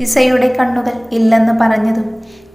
ഇസയുടെ കണ്ണുകൾ ഇല്ലെന്ന് പറഞ്ഞതും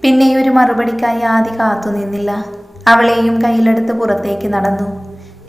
പിന്നെ ഒരു മറുപടിക്കായി ആദി കാത്തുനിന്നില്ല അവളെയും കയ്യിലെടുത്ത് പുറത്തേക്ക് നടന്നു.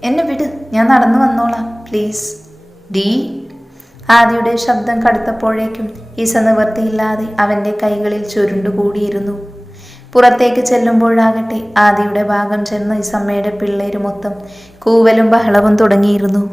എന്നെ വിട് ഞാൻ നടന്നു വന്നോളാം പ്ലീസ് ഡീ? ആദിയുടെ ശബ്ദം കടുത്തപ്പോഴേക്കും ഇസ നിവർത്തിയില്ലാതെ അവന്റെ കൈകളിൽ ചുരുണ്ടുകൂടിയിരുന്നു പുറത്തേക്ക് ചെല്ലുമ്പോഴാകട്ടെ ആദിയുടെ ഭാഗം ചെന്ന് ഇസമ്മയുടെ പിള്ളേര് മൊത്തം കൂവലും ബഹളവും തുടങ്ങിയിരുന്നു.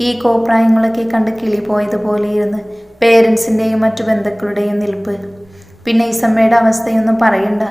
ഈ കോപ്രായങ്ങളൊക്കെ കണ്ട് കിളി പോയതുപോലെ ഇരുന്ന് പേരൻസിന്റെയും മറ്റു ബന്ധുക്കളുടെയും നിൽപ്പ്. പിന്നെ ഈസമ്മയുടെ അവസ്ഥയൊന്നും പറയണ്ട.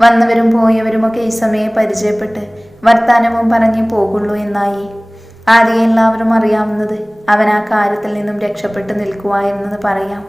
വന്നവരും പോയവരുമൊക്കെ ഈസമ്മയെ പരിചയപ്പെട്ട് വർത്താനവും പറഞ്ഞു പോകുള്ളൂ എന്നായി. ആദ്യം എല്ലാവരും അറിയാവുന്നത് അവൻ ആ കാര്യത്തിൽ നിന്നും രക്ഷപ്പെട്ട് നിൽക്കുവായിരുന്നെന്ന് പറയാം.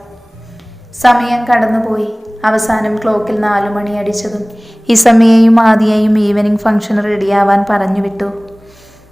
സമയം കടന്നുപോയി. അവസാനം ക്ലോക്കിൽ നാലു മണി അടിച്ചതും ഇസമയെയും ആദിയെയും ഈവനിങ് ഫംഗ്ഷൻ റെഡിയാവാൻ പറഞ്ഞു വിട്ടു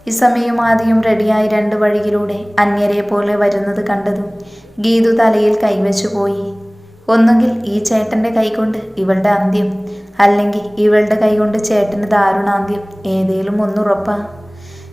ഇസമയും ആദ്യം റെഡിയായി രണ്ട് വഴിയിലൂടെ അന്യരെ പോലെ വരുന്നത് കണ്ടതും ഗീതു തലയിൽ കൈവച്ചു പോയി. ഒന്നുകിൽ ഈ ചേട്ടന്റെ കൈകൊണ്ട് ഇവളുടെ അന്ത്യം അല്ലെങ്കിൽ ഇവളുടെ കൈകൊണ്ട് ചേട്ടന് ദാരുണാന്ത്യം ഏതേലും ഒന്നുറപ്പാ.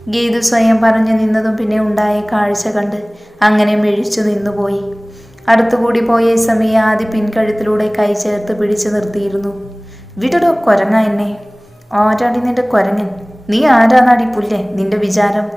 ഗീതു സ്വയം പറഞ്ഞു നിന്നതും പിന്നെ ഉണ്ടായ കാഴ്ച കണ്ട് അങ്ങനെ മിഴിച്ചു നിന്നുപോയി. അടുത്തുകൂടി പോയ സമയം ആദ്യ പിൻകഴുത്തിലൂടെ കൈ ചേർത്ത് പിടിച്ചു നിർത്തിയിരുന്നു. വിടടോ കൊരങ്ങ എന്നെ. ആരാടി നിന്റെ കൊരങ്ങൻ? നീ ആരാന്നാടി പുല്ലേ? നിന്റെ വിചാരം.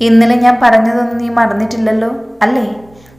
ഇന്നലെ ഞാൻ പറഞ്ഞതൊന്നും നീ മറന്നിട്ടില്ലല്ലോ? അല്ലേ?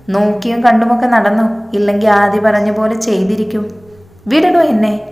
നോക്കിയും കണ്ടുമൊക്കെ നടന്നു. ഇല്ലെങ്കിൽ ആദ്യ പറഞ്ഞ പോലെ ചെയ്തിരിക്കും. വിടണോ എന്നെ.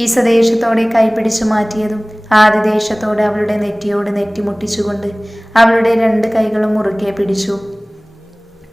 ഈസദേശത്തോടെ കൈപിടിച്ചു മാറ്റിയതും ആദ്യ ദേശത്തോടെ അവളുടെ നെറ്റിയോട് നെറ്റിമുട്ടിച്ചുകൊണ്ട് അവളുടെ രണ്ട് കൈകളും മുറുകെ പിടിച്ചു.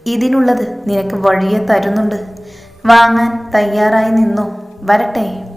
ഇതിനുള്ളത് നിനക്ക് വഴിയെ തരുന്നുണ്ട്. വാങ്ങാൻ തയ്യാറായി നിന്നോ? വരട്ടെ.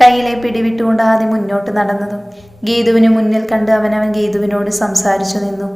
കയ്യിലെ പിടിവിട്ടുകൊണ്ട് ആദ്യം മുന്നോട്ട് നടന്നതും ഗീതുവിന് മുന്നിൽ കണ്ട് അവൻ അവൻ ഗീതുവിനോട് സംസാരിച്ചു നിന്നു.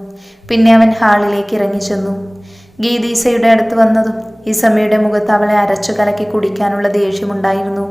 പിന്നെ അവൻ ഹാളിലേക്ക് ഇറങ്ങി ചെന്നു. ഗീത ഈസയുടെ അടുത്ത് വന്നതും ഈസമ്മയുടെ മുഖത്ത് അവളെ അരച്ചു കലക്കി കുടിക്കാനുള്ള ദേഷ്യമുണ്ടായിരുന്നു.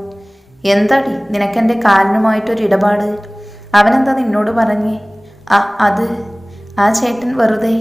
എന്താടി? നിനക്കെന്റെ കാലിനുമായിട്ടൊരു ഇടപാട്. അവനെന്താ നിന്നോട് പറഞ്ഞേ? ആ അത് ആ ചേട്ടൻ വെറുതെ.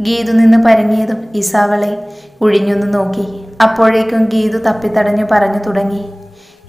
ഗീതു നിന്ന് പരങ്ങിയതും ഇസാവളെ ഒഴിഞ്ഞൊന്ന് നോക്കി. അപ്പോഴേക്കും ഗീതു തപ്പിത്തടഞ്ഞു പറഞ്ഞു തുടങ്ങി.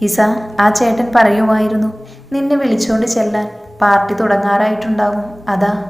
ഇസ ആ ചേട്ടൻ പറയുമായിരുന്നു നിന്നെ വിളിച്ചുകൊണ്ട് ചെല്ലാൻ പാർട്ടി തുടങ്ങാറായിട്ടുണ്ടാവും. അതാ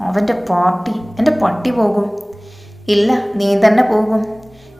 അവന്റെ പാർട്ടി എന്റെ പട്ടി പോകും. ഇല്ല നീ തന്നെ പോകും.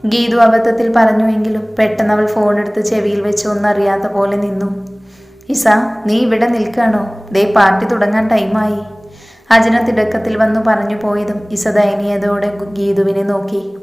ഗീതു അബദ്ധത്തിൽ പറഞ്ഞുവെങ്കിലും പെട്ടെന്ന് അവൾ ഫോണെടുത്ത് ചെവിയിൽ വെച്ച് ഒന്നറിയാത്ത പോലെ നിന്നു. ഇസ നീ ഇവിടെ നിൽക്കാണോ? ദേ പാർട്ടി തുടങ്ങാൻ ടൈമായി. അജന തിടക്കത്തിൽ വന്നു പറഞ്ഞു പോയതും ഇസ ദയനീയതയോടെ ഗീതുവിനെ നോക്കി.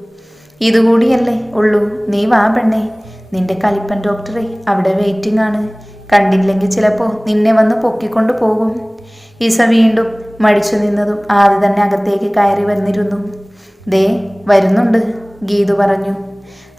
ഇതുകൂടിയല്ലേ ഉള്ളൂ നീ വാ പെണ്ണേ. നിന്റെ കലിപ്പൻ ഡോക്ടറെ അവിടെ വെയിറ്റിംഗ് ആണ്. കണ്ടില്ലെങ്കിൽ ചിലപ്പോൾ നിന്നെ വന്ന് പൊക്കിക്കൊണ്ട് പോകും. ഈസ വീണ്ടും മടിച്ചു നിന്നതും ആദ്യ തന്നെ അകത്തേക്ക് കയറി വന്നിരുന്നു. ദേ വരുന്നുണ്ട് ഗീതു പറഞ്ഞു.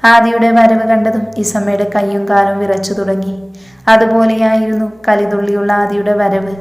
ആദിയുടെ വരവ് കണ്ടതും ഇസമ്മയുടെ കയ്യും കാലും വിറച്ചു തുടങ്ങി. അതുപോലെയായിരുന്നു കലിതുള്ളിയുള്ള ആദിയുടെ വരവ്.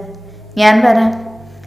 ഞാൻ വരാം.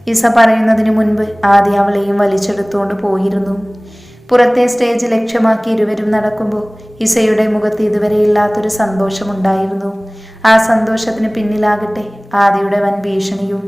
ഇസ പറയുന്നതിന് മുൻപ് ആദി അവളെയും വലിച്ചെടുത്തുകൊണ്ട് പോയിരുന്നു. പുറത്തെ സ്റ്റേജ് ലക്ഷ്യമാക്കി ഇരുവരും നടക്കുമ്പോൾ ഇസയുടെ മുഖത്ത് ഇതുവരെ ഇല്ലാത്തൊരു സന്തോഷമുണ്ടായിരുന്നു. ആ സന്തോഷത്തിന് പിന്നിലാകട്ടെ ആദിയുടെ വൻ ഭീഷണിയും.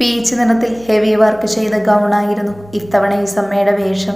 പീച്ച് നിറത്തിൽ ഹെവി വർക്ക് ചെയ്ത ഗൗണായിരുന്നു ഇത്തവണ ഇസമ്മയുടെ വേഷം.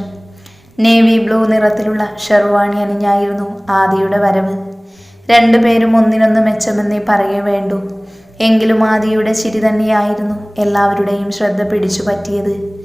നേവി ബ്ലൂ നിറത്തിലുള്ള ഷെർവാണി അണിഞ്ഞായിരുന്നു ആദിയുടെ വരവ്. രണ്ടുപേരും ഒന്നിനൊന്ന് മെച്ചമെന്നേ പറയേ വേണ്ടു. എങ്കിലും ആദിയുടെ ചിരി തന്നെയായിരുന്നു എല്ലാവരുടെയും ശ്രദ്ധ പിടിച്ചു പറ്റിയത്.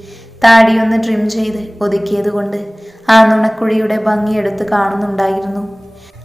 താടിയൊന്ന് ട്രിം ചെയ്ത് ഒതുക്കിയത് കൊണ്ട് ആ നുണക്കുഴിയുടെ ഭംഗിയെടുത്ത് കാണുന്നുണ്ടായിരുന്നു.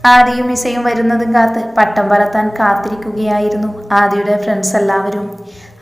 ആദിയും ഇസയും വരുന്നതും കാത്ത് പട്ടം പറത്താൻ കാത്തിരിക്കുകയായിരുന്നു ആദിയുടെ ഫ്രണ്ട്സ് എല്ലാവരും.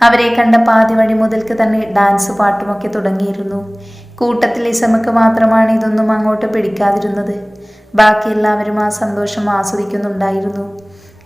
അവരെ കണ്ട പാതി വഴി മുതൽക്ക് തന്നെ ഡാൻസ് പാട്ടുമൊക്കെ തുടങ്ങിയിരുന്നു. കൂട്ടത്തിൽ ഇസമക്ക് മാത്രമാണ് ഇതൊന്നും അങ്ങോട്ട് പിടിക്കാതിരുന്നത്. ബാക്കി എല്ലാവരും ആ സന്തോഷം ആസ്വദിക്കുന്നുണ്ടായിരുന്നു.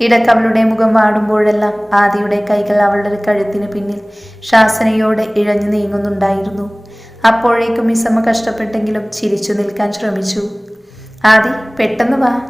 ഇടയ്ക്ക് അവളുടെ മുഖം വാടുമ്പോഴെല്ലാം ആദിയുടെ കൈകൾ അവളുടെ കഴുത്തിന് പിന്നിൽ ശാസനയോടെ ഇഴഞ്ഞു നീങ്ങുന്നുണ്ടായിരുന്നു. അപ്പോഴേക്കും മിസമ്മ കഷ്ടപ്പെട്ടെങ്കിലും ചിരിച്ചു നിൽക്കാൻ ശ്രമിച്ചു. ആദി പെട്ടെന്ന് വാ.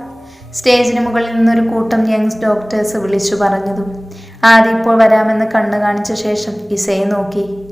സ്റ്റേജിന് മുകളിൽ നിന്നൊരു കൂട്ടം യങ്സ് ഡോക്ടേഴ്സ് വിളിച്ചു പറഞ്ഞതും ആദി ഇപ്പോൾ വരാമെന്ന് കണ്ണു കാണിച്ച ശേഷം ഇസയെ നോക്കി.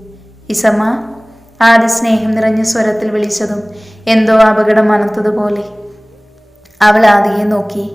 ഇസമ്മ? ആദി സ്നേഹം നിറഞ്ഞ സ്വരത്തിൽ വിളിച്ചതും എന്തോ അപകടം മനത്തതുപോലെ അവൾ ആദിയെ നോക്കി.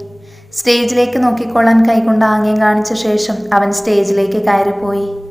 സ്റ്റേജിലേക്ക് നോക്കിക്കൊള്ളാൻ കൈകൊണ്ട് ആംഗ്യം കാണിച്ച ശേഷം അവൻ സ്റ്റേജിലേക്ക് കയറിപ്പോയി.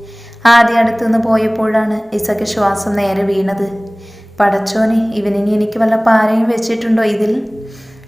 ആദ്യ അടുത്തുനിന്ന് പോയപ്പോഴാണ് ഇസക്ക് ശ്വാസം നേരെ വീണത്. പടച്ചോനെ ഇവനിനി എനിക്ക് വല്ല പാരയും വെച്ചിട്ടുണ്ടോ ഇതിൽ?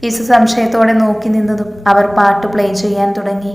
ഇസ സംശയത്തോടെ നോക്കി നിന്നതും അവർ പാട്ട് പ്ലേ ചെയ്യാൻ തുടങ്ങി.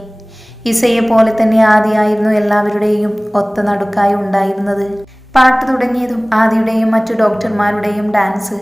ഇസയെ പോലെ തന്നെ ആദിയായിരുന്നു എല്ലാവരുടെയും ഒത്ത നടുക്കായി ഉണ്ടായിരുന്നത്. പാട്ട് തുടങ്ങിയതും ആദിയുടെയും മറ്റു ഡോക്ടർമാരുടെയും ഡാൻസ്.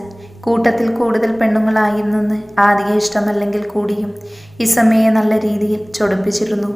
കൂട്ടത്തിൽ കൂടുതൽ പെണ്ണുങ്ങളായിരുന്നെന്ന് ആദ്യ ഇഷ്ടമല്ലെങ്കിൽ കൂടിയും ഇസമ്മയെ നല്ല രീതിയിൽ ചൊടിപ്പിച്ചിരുന്നു.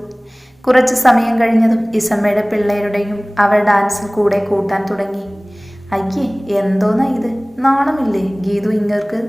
കുറച്ച് സമയം കഴിഞ്ഞതും ഇസമ്മയുടെ പിള്ളേരുടെയും അവർ ഡാൻസിൽ കൂടെ കൂട്ടാൻ തുടങ്ങി. അയ്യേ എന്തോന്നാ ഇത്? നാണമില്ലേ ഗീതു ഇങ്ങർക്ക്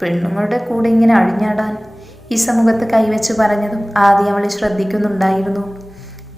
പെണ്ണുങ്ങളുടെ കൂടെ ഇങ്ങനെ അഴിഞ്ഞാടാൻ? ഇസമുഖത്ത് കൈവച്ച് പറഞ്ഞതും ആദ്യം അവളെ ശ്രദ്ധിക്കുന്നുണ്ടായിരുന്നു.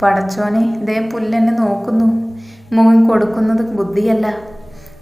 പടച്ചോനെ ദേ പുല്ലെന്നെ നോക്കുന്നു. മുഖം കൊടുക്കുന്നത് ബുദ്ധിയല്ല.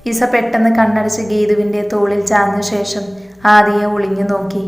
ഇസ പെട്ടെന്ന് കണ്ണടച്ച് ഗീതുവിന്റെ തോളിൽ ചാഞ്ഞ ശേഷം ആദിയെ ഒളിഞ്ഞു നോക്കി.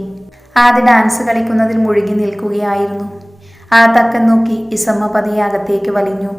ആദ്യ ഡാൻസ് കളിക്കുന്നതിൽ മുഴുകി നിൽക്കുകയായിരുന്നു. ആ തക്കൻ നോക്കി ഇസമ്മ പതിയെ അകത്തേക്ക് വലിഞ്ഞു.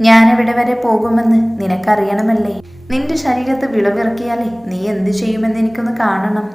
ഞാനെവിടെ വരെ പോകുമെന്ന് നിനക്കറിയണമല്ലേ? നിന്റെ ശരീരത്ത് വിളവിറക്കിയാലേ നീ എന്ത് ചെയ്യുമെന്ന് എനിക്കൊന്ന് കാണണം.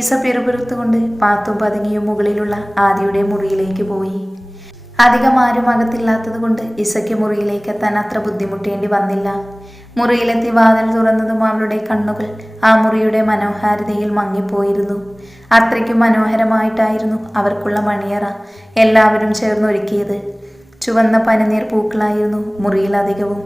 ഇസ പിറുപിറുത്തുകൊണ്ട് പാത്തും പതുങ്ങിയും മുകളിലുള്ള ആദിയുടെ മുറിയിലേക്ക് പോയി. അധികം ആരും അകത്തില്ലാത്തത് കൊണ്ട് ഇസയ്ക്ക് മുറിയിലേക്ക് എത്താൻ അത്ര ബുദ്ധിമുട്ടേണ്ടി വന്നില്ല. മുറിയിലെത്തി വാതിൽ തുറന്നതും അവളുടെ കണ്ണുകൾ ആ മുറിയുടെ മനോഹാരിതയിൽ മങ്ങിപ്പോയിരുന്നു. അത്രയ്ക്കും മനോഹരമായിട്ടായിരുന്നു അവർക്കുള്ള മണിയറ എല്ലാവരും ചേർന്നൊരുക്കിയത് ചുവന്ന പനിനീർ പൂക്കളായിരുന്നു മുറിയിലധികവും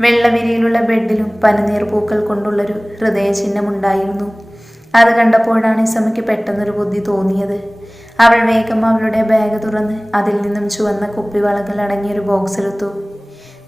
വെള്ളവിരിയിലുള്ള ബെഡിലും പനിനീർ പൂക്കൾ കൊണ്ടുള്ളൊരു ഹൃദയചിഹ്നമുണ്ടായിരുന്നു. അത് കണ്ടപ്പോഴാണ് ഇസമയ്ക്ക് പെട്ടെന്നൊരു ബുദ്ധി തോന്നിയത്. അവൾ വേഗം അവളുടെ ബാഗ് തുറന്ന് അതിൽ നിന്നും ചുവന്ന കുപ്പിവളകൾ അടങ്ങിയൊരു ബോക്സ് എടുത്തു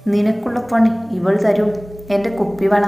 നിനക്കുള്ള പണി ഇവൾ തരും. എന്റെ കുപ്പിവള.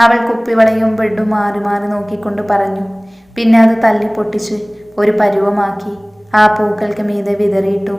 അവൾ കുപ്പിവളയും ബെഡും മാറി മാറി നോക്കിക്കൊണ്ട് പറഞ്ഞു. പിന്നെ അത് തല്ലി പൊട്ടിച്ച് ഒരു പരുവമാക്കി ആ പൂക്കൾക്ക് മീതെ വിതറിയിട്ടു.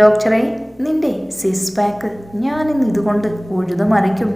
ഡോക്ടറെ നിന്റെ സിസ് പാക്ക് ഞാനിന്ന് ഇതുകൊണ്ട് ഉഴുതു മറിക്കും.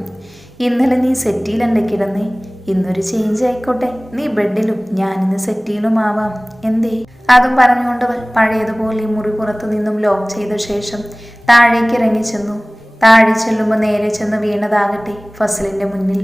ഇന്നലെ നീ സെറ്റിയിലല്ലേ കിടന്നേ? ഇന്നൊരു ചേഞ്ച് ആയിക്കോട്ടെ. നീ ബെഡിലും ഞാനിന്ന് സെറ്റിയിലും ആവാം എന്തേ? അതും പറഞ്ഞുകൊണ്ടവൾ പഴയതുപോലെ മുറി പുറത്തു നിന്നും ലോക്ക് ചെയ്ത ശേഷം താഴേക്ക് ഇറങ്ങി ചെന്നു. താഴെ ചെല്ലുമ്പോൾ നേരെ ചെന്ന് വീണതാകട്ടെ ഫസലിന്റെ മുന്നിൽ.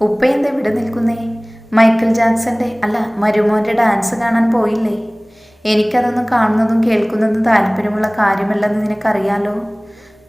ഉപ്പ എന്താ ഇവിടെ നിൽക്കുന്നേ? മൈക്കിൾ ജാക്സന്റെ അല്ല മരുമോന്റെ ഡാൻസ് കാണാൻ പോയില്ലേ? എനിക്കതൊന്നും കാണുന്നതും കേൾക്കുന്നതും താല്പര്യമുള്ള കാര്യമല്ലെന്ന് നിനക്കറിയാലോ?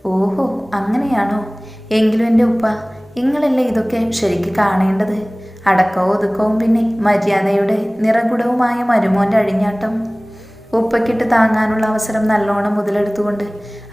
ഓഹോ അങ്ങനെയാണോ? എങ്കിലും എന്റെ ഉപ്പ നിങ്ങളല്ലേ ഇതൊക്കെ ശരിക്ക് കാണേണ്ടത്? അടക്കവും ഒതുക്കവും പിന്നെ മര്യാദയുടെ നിറകുടവുമായ മരുമോന്റെ അഴിഞ്ഞാട്ടം. ഉപ്പക്കിട്ട് താങ്ങാനുള്ള അവസരം നല്ലോണം മുതലെടുത്തുകൊണ്ട്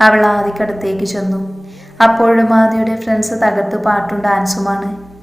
അവൾ ആദിക്കടുത്തേക്ക് ചെന്നു. അപ്പോഴും ആദിയുടെ ഫ്രണ്ട്സ് തകർത്ത് പാട്ടും ഡാൻസുമാണ്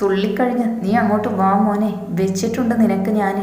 തുള്ളിക്കഴിഞ്ഞ് നീ അങ്ങോട്ട് വാ മോനെ വെച്ചിട്ടുണ്ട് നിനക്ക് ഞാൻ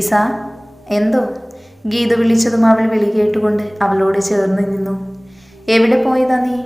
ഇസാ എന്തോ? ഗീത വിളിച്ചതും അവൾ വിളി കേട്ടുകൊണ്ട് അവളോട് ചേർന്ന് നിന്നു. എവിടെ പോയതാ നീ?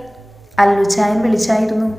അല്ലു ചായൻ വിളിച്ചായിരുന്നു.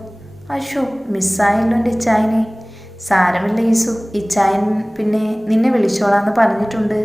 അശോ മിസ്സായല്ലോ എന്റെ ചായനെ. സാരമില്ല ഈസു ഇച്ചായൻ പിന്നെ നിന്നെ വിളിച്ചോളാന്ന് പറഞ്ഞിട്ടുണ്ട്.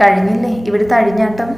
കഴിഞ്ഞില്ലേ? ഇവിടുത്തെ അഴിഞ്ഞാട്ടം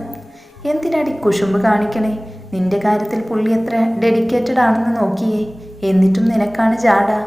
എന്തിനാടി കുശുമ്പ് കാണിക്കണേ? നിന്റെ കാര്യത്തിൽ പുള്ളി എത്ര ഡെഡിക്കേറ്റഡ് ആണെന്ന് നോക്കിയേ. എന്നിട്ടും നിനക്കാണ് ജാട.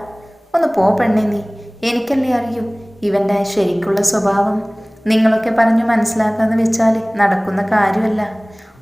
ഒന്ന് പോ പെണ്ണേ നീ. എനിക്കല്ലേ അറിയൂ ഇവന്റെ ശരിക്കുള്ള സ്വഭാവം. നിങ്ങളൊക്കെ പറഞ്ഞു മനസ്സിലാക്കാന്ന് വെച്ചാൽ നടക്കുന്ന കാര്യമല്ല.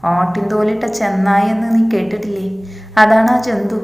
ഓട്ടിൻ തോലിട്ട ചെന്നായെന്ന് നീ കേട്ടിട്ടില്ലേ? അതാണ് ആ ജന്തു.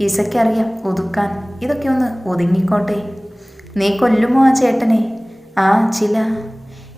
ഈസയ്ക്കറിയാം ഒതുക്കാൻ. ഇതൊക്കെ ഒന്ന് ഒതുങ്ങിക്കോട്ടെ. നീ കൊല്ലുമോ ആ ചേട്ടനെ? ആ ചില.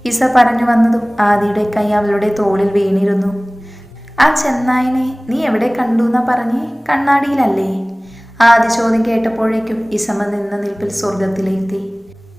ഇസ പറഞ്ഞു വന്നതും ആദിയുടെ കൈ അവളുടെ തോളിൽ വീണിരുന്നു. ആ ചെന്നായനെ നീ എവിടെ കണ്ടു എന്നാ പറഞ്ഞേ? കണ്ണാടിയിലല്ലേ? ആദ്യ ചോദ്യം കേട്ടപ്പോഴേക്കും ഇസമ നിന്ന നിൽപ്പിൽ സ്വർഗത്തിലെത്തി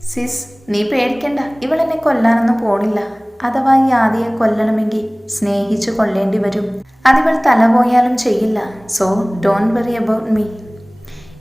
സിസ് നീ പേടിക്കണ്ട. ഇവളെന്നെ കൊല്ലാനൊന്നും പോണില്ല. അഥവാ ഈ ആദിയെ കൊല്ലണമെങ്കിൽ സ്നേഹിച്ചു കൊല്ലേണ്ടി വരും. അതിവൾ തല പോയാലും ചെയ്യില്ല. So don't worry about me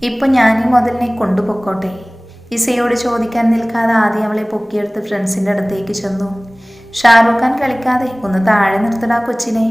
ഇപ്പൊ ഞാൻ ഈ മുതലിനെ കൊണ്ടുപൊക്കോട്ടെ. ഇസയോട് ചോദിക്കാൻ നിൽക്കാതെ ആദ്യം അവളെ പൊക്കിയെടുത്ത് ഫ്രണ്ട്സിന്റെ അടുത്തേക്ക് ചെന്നു. ഷാറൂഖ് ഖാൻ കളിക്കാതെ ഒന്ന് താഴെ നിർത്തടാ കൊച്ചിനെ.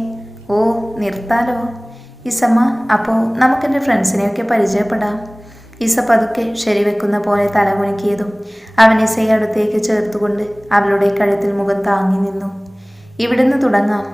ഓ നിർത്താലോ. ഇസമ്മ അപ്പോൾ നമുക്കെന്റെ ഫ്രണ്ട്സിനെയൊക്കെ പരിചയപ്പെടാം. ഇസ പതുക്കെ ശരി വെക്കുന്ന പോലെ തലകുണിക്കിയതും അവൻ ഇസയെ അടുത്തേക്ക് ചേർത്തുകൊണ്ട് അവളുടെ കഴുത്തിൽ മുഖം താങ്ങി നിന്നു. ഇവിടുന്ന് തുടങ്ങാം.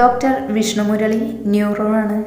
ഡോക്ടർ വിഷ്ണുമുരളി ന്യൂറോ ആണ്.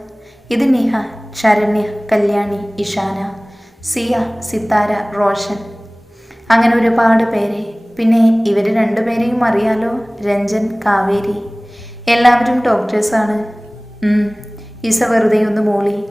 ഇത് നിഹ ശരണ്യ കല്യാണി ഇഷാന സിയ സിത്താര റോഷൻ. അങ്ങനെ ഒരുപാട് പേരെ. പിന്നെ ഇവർ രണ്ടുപേരെയും അറിയാലോ. രഞ്ജൻ കാവേരി. എല്ലാവരും ഡോക്ടേഴ്സാണ് ഇസ വെറുതെ ഒന്ന് മൂളി.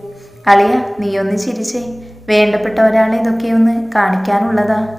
അളിയ നീയൊന്ന് ചിരിച്ചേ. വേണ്ടപ്പെട്ട ഒരാളെ ഇതൊക്കെ ഒന്ന് കാണിക്കാനുള്ളതാ.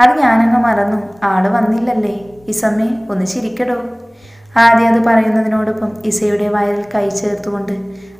അത് ഞാനങ്ങ് മറന്നു. ആൾ വന്നില്ലല്ലേ. ഇസമ്മേ ഒന്ന് ചിരിക്കടോ. ആദ്യം അത് പറയുന്നതിനോടൊപ്പം ഇസയുടെ വയറിൽ കൈ ചേർത്തുകൊണ്ട്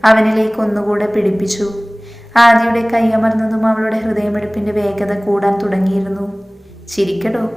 അവനിലേക്ക് ഒന്നുകൂടെ പിടിപ്പിച്ചു. ആദ്യയുടെ കൈ അമർന്നതും അവളുടെ ഹൃദയമെടുപ്പിന്റെ വേഗത കൂടാൻ തുടങ്ങിയിരുന്നു. ചിരിക്കടോ.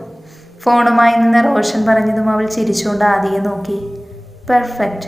ഫോണുമായി നിന്ന് റോഷൻ പറഞ്ഞതും അവൾ ചിരിച്ചുകൊണ്ട് ആദിയെ നോക്കി. പെർഫെക്റ്റ്.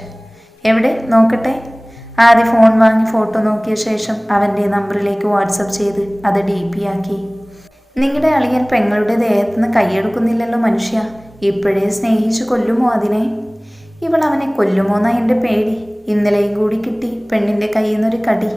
എവിടെ? നോക്കട്ടെ. ആദ്യ ഫോൺ വാങ്ങി ഫോട്ടോ നോക്കിയ ശേഷം അവന്റെ നമ്പറിലേക്ക് വാട്സപ്പ് ചെയ്ത് അത് ഡി പി ആക്കി. നിങ്ങളുടെ അളിയൻ പെങ്ങളുടെ ദേഹത്തുനിന്ന് കൈയെടുക്കുന്നില്ലല്ലോ മനുഷ്യ. ഇപ്പോഴേ സ്നേഹിച്ച് കൊല്ലുമോ അതിനെ? ഇവൾ അവനെ കൊല്ലുമോന്നാ എന്റെ പേടി. ഇന്നലെയും കൂടി കിട്ടി പെണ്ണിന്റെ കയ്യിൽ നിന്നൊരു കടി.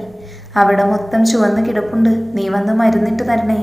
അവിടെ മൊത്തം ചുവന്ന് കിടപ്പുണ്ട്. നീ വന്ന് മരുന്നിട്ട് തരണേ.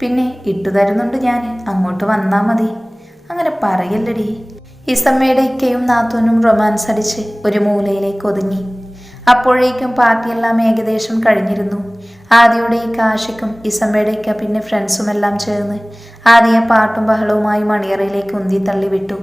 പിന്നെ ഇട്ടു തരുന്നുണ്ട് ഞാൻ അങ്ങോട്ട് വന്നാൽ മതി. അങ്ങനെ പറയല്ലടി. ഇസമ്മയുടെ ഇക്കയും നാത്തൂനും റൊമാൻസ് അടിച്ച് ഒരു മൂലയിലേക്ക് ഒതുങ്ങി. അപ്പോഴേക്കും പാർട്ടിയെല്ലാം ഏകദേശം കഴിഞ്ഞിരുന്നു. ആദിയുടെ ഈ കാശിക്കും ഇസമ്മയുടെ ഇക്ക പിന്നെ ഫ്രണ്ട്സും എല്ലാം ചേർന്ന് ആദിയെ പാട്ടും ബഹളവുമായി മണിയറയിലേക്ക് ഉന്തി തള്ളി വിട്ടു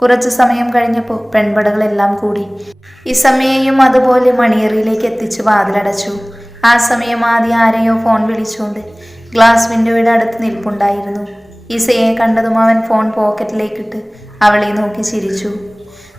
കുറച്ചു സമയം കഴിഞ്ഞപ്പോൾ പെൺപടകളെല്ലാം കൂടി ഇസമ്മയെയും അതുപോലെ മണിയറയിലേക്ക് എത്തിച്ച് വാതിലടച്ചു. ആ സമയം ആദ്യം ആരെയോ ഫോൺ വിളിച്ചുകൊണ്ട് ഗ്ലാസ് വിൻഡോയുടെ അടുത്ത് നിൽപ്പുണ്ടായിരുന്നു. ഇസയെ കണ്ടതും അവൻ ഫോൺ പോക്കറ്റിലേക്കിട്ട് അവളെ നോക്കി ചിരിച്ചു.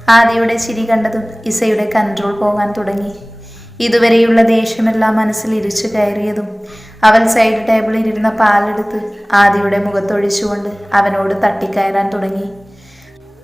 ആദിയുടെ ചിരി കണ്ടതും ഇസയുടെ കൺട്രോൾ പോകാൻ തുടങ്ങി. ഇതുവരെയുള്ള ദേഷ്യമെല്ലാം മനസ്സിൽ ഇരിച്ചു കയറിയതും അവൾ സൈഡ് ടേബിളിൽ ഇരുന്ന പാലെടുത്ത് ആദിയുടെ മുഖത്തൊഴിച്ചുകൊണ്ട് അവനോട് തട്ടിക്കയറാൻ തുടങ്ങി.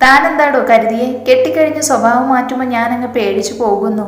താൻ എന്താടോ കരുതിയെ? കെട്ടിക്കഴിഞ്ഞ് സ്വഭാവം മാറ്റുമ്പോൾ ഞാനങ്ങ് പേടിച്ചു പോകുന്നു.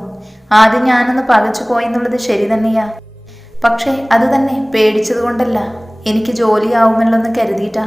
ആദ്യം ഞാനൊന്ന് പകച്ചു പോയെന്നുള്ളത് ശരി തന്നെയാ. പക്ഷേ അത് തന്നെ പേടിച്ചതുകൊണ്ടല്ല എനിക്ക് ജോലിയാവുമല്ലോ എന്ന് കരുതിയിട്ടാ.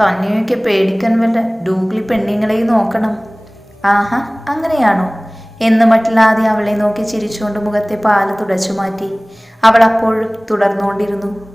തന്നെയൊക്കെ പേടിക്കാൻ വല്ല ഡൂഗ്ലി പെണ്ണുങ്ങളെയും നോക്കണം. ആഹാ അങ്ങനെയാണോ? എന്ന് മട്ടില്ലാതെ അവളെ നോക്കി ചിരിച്ചുകൊണ്ട് മുഖത്തെ പാൽ തുടച്ചു മാറ്റി. അവൾ അപ്പോഴും തുടർന്നുകൊണ്ടിരുന്നു.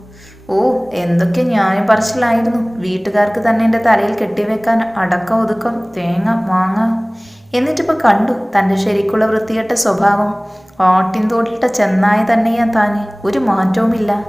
ഓ എന്തൊക്കെ ന്യായം പറച്ചിലായിരുന്നു. വീട്ടുകാർക്ക് തന്നെ എന്റെ തലയിൽ കെട്ടിവെക്കാൻ അടക്ക ഒതുക്കം തേങ്ങ മാങ്ങ. എന്നിട്ടിപ്പോൾ കണ്ടു തന്റെ ശരിക്കുള്ള വൃത്തികെട്ട സ്വഭാവം. ആട്ടിൻ തോട്ടിലിട്ട ചെന്നായി തന്നെയാ താന്. ഒരു മാറ്റവുമില്ല.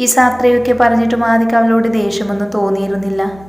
ഈ സാത്രയൊക്കെ പറഞ്ഞിട്ടും ആദ്യം അവളോട് ദേഷ്യമൊന്നും തോന്നിയിരുന്നില്ല.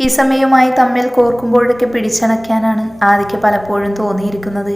ഈ സമയവുമായി തമ്മിൽ കോർക്കുമ്പോഴൊക്കെ പിടിച്ചണയ്ക്കാനാണ് ആദിക്ക് പലപ്പോഴും തോന്നിയിരിക്കുന്നത്.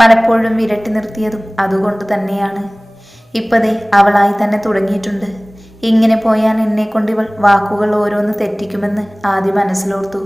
പലപ്പോഴും വിരട്ടി നിർത്തിയതും അതുകൊണ്ട് തന്നെയാണ്. ഇപ്പതേ അവളായി തന്നെ തുടങ്ങിയിട്ടുണ്ട്. ഇങ്ങനെ പോയാൽ എന്നെ കൊണ്ട് ഇവൾ വാക്കുകൾ ഓരോന്ന് തെറ്റിക്കുമെന്ന് ആദ്യ മനസ്സിലോർത്തു.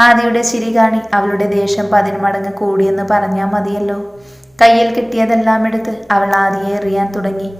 ആദിയുടെ ചിരി കാണി അവളുടെ ദേഷ്യം പതിനുമടങ്ങ് കൂടിയെന്ന് പറഞ്ഞാൽ മതിയല്ലോ. കയ്യിൽ കിട്ടിയതെല്ലാം എടുത്ത് അവൾ ആദിയെ എറിയാൻ തുടങ്ങി.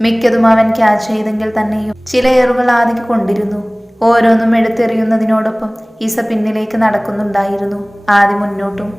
മിക്കതും അവൻ ക്യാച്ച് ചെയ്തെങ്കിൽ തന്നെയും ചില ഏറുകൾ ആദിക്ക് കൊണ്ടിരുന്നു. ഓരോന്നും എടുത്തെറിയുന്നതിനോടൊപ്പം ഇസ പിന്നിലേക്ക് നടക്കുന്നുണ്ടായിരുന്നു ആദ്യം മുന്നോട്ടും.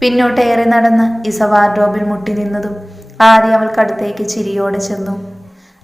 പിന്നോട്ടേറെ നടന്ന് ഇസ വാർഡ്രോബിൽ മുട്ടി നിന്നതും ആദ്യം അവൾക്കടുത്തേക്ക് ചിരിയോടെ ചെന്നു.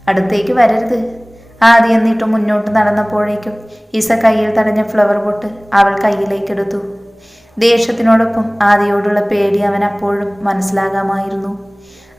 അടുത്തേക്ക് വരരുത്. ആദ്യം എന്നിട്ട് മുന്നോട്ട് നടന്നപ്പോഴേക്കും ഇസ കയ്യിൽ തടഞ്ഞ ഫ്ലവർ പൊട്ട് അവൾ കയ്യിലേക്കെടുത്തു. ദേഷ്യത്തിനോടൊപ്പം ആദിയോടുള്ള പേടി അവൻ അപ്പോഴും മനസ്സിലാകാമായിരുന്നു.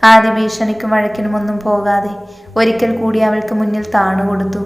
ആദ്യ ഭീഷണിക്കും വഴക്കിനും ഒന്നും പോകാതെ ഒരിക്കൽ കൂടി അവൾക്ക് മുന്നിൽ താണു കൊടുത്തു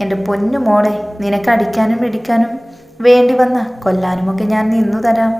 എന്റെ പൊന്നു മോളെ നിനക്ക് അടിക്കാനും പിടിക്കാനും വേണ്ടി വന്ന കൊല്ലാനുമൊക്കെ ഞാൻ നിന്നു തരാം.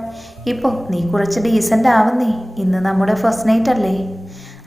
ഇപ്പോൾ നീ കുറച്ച് ഡീസന്റ് ആവുന്നേ ഇന്ന് നമ്മുടെ ഫസ്റ്റ് നൈറ്റ് അല്ലേ?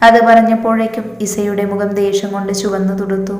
അത് പറഞ്ഞപ്പോഴേക്കും ഇസയുടെ മുഖം ദേഷ്യം കൊണ്ട് ചുവന്നു തുടുത്തു.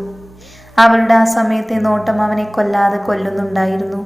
അവളുടെ ആ സമയത്തെ നോട്ടം അവനെ കൊല്ലാതെ കൊല്ലുന്നുണ്ടായിരുന്നു.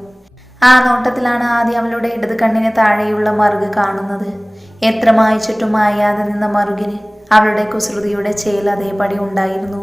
ആ നോട്ടത്തിലാണ് ആദ്യം അവളുടെ ഇടത് കണ്ണിന് താഴെയുള്ള മറുക് കാണുന്നത്. എത്ര മായച്ചിട്ടും മായാതെ നിന്ന മറുകിന് അവളുടെ കുസൃതിയുടെ ചേൽ അതേപടി ഉണ്ടായിരുന്നു.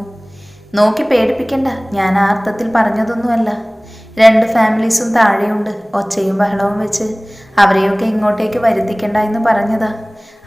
നോക്കി പേടിപ്പിക്കണ്ട. ഞാൻ ആ അർത്ഥത്തിൽ പറഞ്ഞതൊന്നുമല്ല. രണ്ട് ഫാമിലീസും താഴെയുണ്ട്. ഒച്ചയും ബഹളവും വെച്ച് അവരെയൊക്കെ ഇങ്ങോട്ടേക്ക് വരുത്തിക്കണ്ട എന്ന് പറഞ്ഞതാ.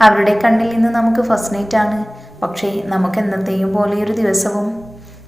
അവരുടെ കണ്ണിൽ നിന്ന് നമുക്ക് ഫസ്റ്റ് നൈറ്റ് ആണ്. പക്ഷേ നമുക്ക് എന്നത്തെയും പോലെ ഒരു ദിവസവും.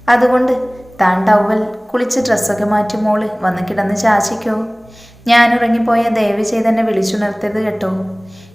അതുകൊണ്ട് താൻ ടവൽ കുളിച്ച് ഡ്രസ്സൊക്കെ മാറ്റി മോൾ വന്ന് കിടന്ന് ചാച്ചിക്കോ ഞാൻ ഉറങ്ങിപ്പോയ ദയവ് ചെയ്ത് എന്നെ വിളിച്ചുണർത്തരുത് കേട്ടോ.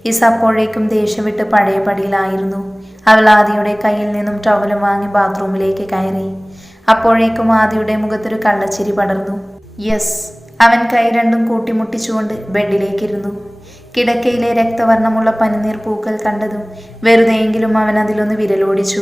ഈ അപ്പോഴേക്കും ദേഷ്യം വിട്ട് പഴയ പടിയിലായിരുന്നു അവൾ ആദിയുടെ കയ്യിൽ നിന്നും ടവലും വാങ്ങി ബാത്റൂമിലേക്ക് കയറി. അപ്പോഴേക്കും ആദിയുടെ മുഖത്തൊരു കള്ളച്ചിരി പടർന്നു. യെസ് അവൻ കൈ രണ്ടും കൂട്ടിമുട്ടിച്ചുകൊണ്ട് ബെഡിലേക്കിരുന്നു. കിടക്കയിലെ രക്തവർണമുള്ള പനിനീർ പൂക്കൾ കണ്ടതും വെറുതെയെങ്കിലും അവൻ അതിലൊന്ന് വിരലോടിച്ചു.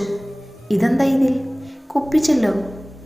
ഇതെന്താ ഇതിൽ? കുപ്പിച്ചല്ലോ.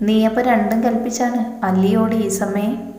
നീയപ്പോൾ രണ്ടും കൽപ്പിച്ചാണ്. അല്ലിയോടി ഈ സമയം.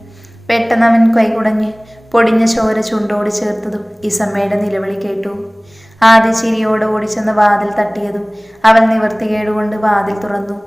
പെട്ടെന്ന് അവൻ കൈകുടഞ്ഞ് പൊടിഞ്ഞ ചോര ചുണ്ടോട് ചേർത്തതും ഇസമ്മയുടെ നിലവിളി കേട്ടു. ആദ്യ ചിരിയോട് ഓടിച്ചെന്ന് വാതിൽ തട്ടിയതും അവൾ നിവർത്തികേടുകൊണ്ട് വാതിൽ തുറന്നു.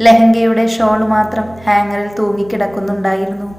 ലഹങ്കയുടെ ഷോൾ മാത്രം ഹാങ്ങറിൽ തൂങ്ങിക്കിടക്കുന്നുണ്ടായിരുന്നു.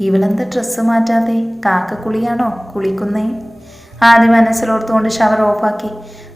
ഇവളെന്ത് ഡ്രസ്സ് മാറ്റാതെ? കാക്കക്കുളിയാണോ? കുളിക്കുന്നേ? ആദ്യം മനസ്സിലോർത്തുകൊണ്ട് ഷവർ ഓഫാക്കി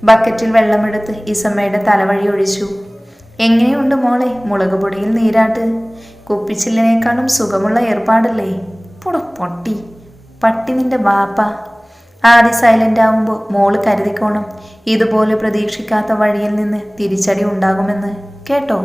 ബക്കറ്റിൽ വെള്ളമെടുത്ത് ഇസമ്മയുടെ തലവഴി ഒഴിച്ചു. എങ്ങനെയുണ്ട് മോളെ? മുളക് പൊടിയിൽ നീരാട്ട്. കുപ്പിച്ചില്ലിനേക്കാളും സുഖമുള്ള ഏർപ്പാടല്ലേ? പുട പൊട്ടി. പട്ടി നിന്റെ ബാപ്പ. ആദ്യ സൈലന്റ് ആവുമ്പോൾ മോൾ കരുതിക്കോണം. ഇതുപോലെ പ്രതീക്ഷിക്കാത്ത വഴിയിൽ നിന്ന് തിരിച്ചടി ഉണ്ടാകുമെന്ന്. കേട്ടോ?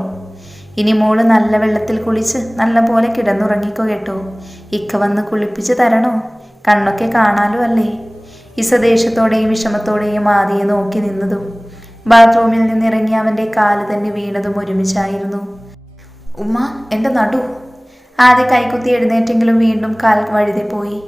ഇനി മോൾ നല്ല വെള്ളത്തിൽ കുളിച്ച് നല്ല പോലെ കിടന്നുറങ്ങിക്കോ കേട്ടോ. ഇക്ക വന്ന് കുളിപ്പിച്ച് തരണോ? കണ്ണൊക്കെ കാണാലോ അല്ലേ? ഇസദേശത്തോടെയും വിഷമത്തോടെയും ആദിയെ നോക്കി നിന്നതും ബാത്റൂമിൽ നിന്നിറങ്ങി അവന്റെ കാൽ തന്നെ വീണതും ഒരുമിച്ചായിരുന്നു. ഉമ്മ എന്റെ നടു. ആദ്യ കൈകുത്തി എഴുന്നേറ്റെങ്കിലും വീണ്ടും കാൽ വഴുതെ പോയി.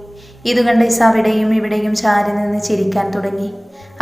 ഇത് കണ്ട് ഇസ അവിടെയും ഇവിടെയും ചാരി നിന്ന് ചിരിക്കാൻ തുടങ്ങി.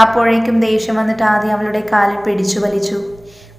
അപ്പോഴേക്കും ദേഷ്യം വന്നിട്ട് ആദ്യം അവളുടെ കാലിൽ പിടിച്ചു വലിച്ചു.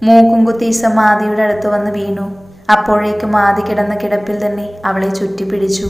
മൂക്കും കുത്തി ഇസ അടുത്ത് വന്ന് വീണു. അപ്പോഴേക്കും ആദ്യ കിടന്ന കിടപ്പിൽ തന്നെ അവളെ ചുറ്റിപ്പിടിച്ചു.